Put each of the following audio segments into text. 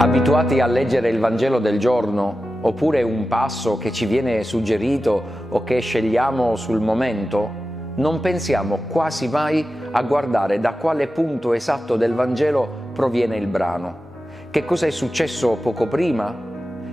Abituati a leggere il Vangelo del giorno oppure un passo che ci viene suggerito o che scegliamo sul momento, non pensiamo quasi mai a guardare da quale punto esatto del Vangelo proviene il brano. Che cosa è successo poco prima?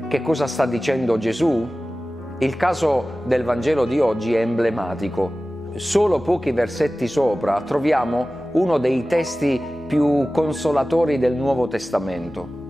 Che cosa sta dicendo Gesù? Il caso del Vangelo di oggi è emblematico. Solo pochi versetti sopra troviamo uno dei testi più consolatori del Nuovo Testamento.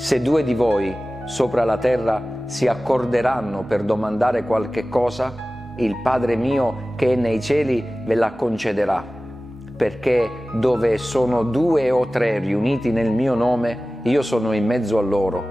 Se due di voi sopra la terra si accorderanno per domandare qualche cosa, il Padre mio che è nei cieli ve la concederà, perché dove sono due o tre riuniti nel mio nome, io sono in mezzo a loro.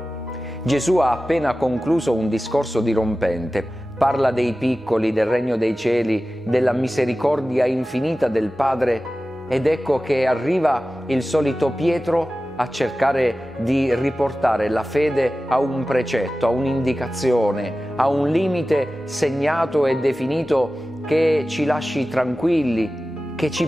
Gesù ha appena concluso un discorso dirompente, parla dei piccoli, del regno dei cieli, della misericordia infinita del Padre ed ecco che arriva il solito Pietro a cercare di riportare la fede a un precetto, a un'indicazione, a un limite segnato e definito che ci lasci tranquilli, che ci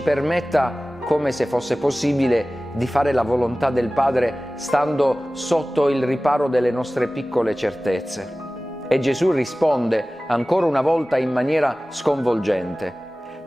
permetta, come se fosse possibile, di fare la volontà del Padre stando sotto il riparo delle nostre piccole certezze. E Gesù risponde ancora una volta in maniera sconvolgente.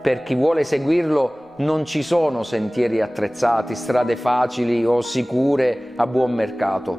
Per chi vuole seguirlo non ci sono sentieri attrezzati, strade facili o sicure a buon mercato.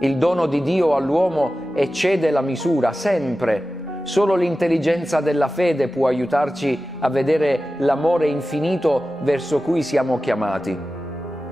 Il dono di Dio all'uomo eccede la misura, sempre. Solo l'intelligenza della fede può aiutarci a vedere l'amore infinito verso cui siamo chiamati.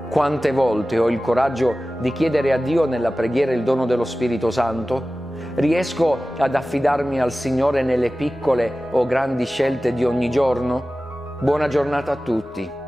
Quante volte ho il coraggio di chiedere a Dio nella preghiera il dono dello Spirito Santo? Riesco ad affidarmi al Signore nelle piccole o grandi scelte di ogni giorno? Buona giornata a tutti.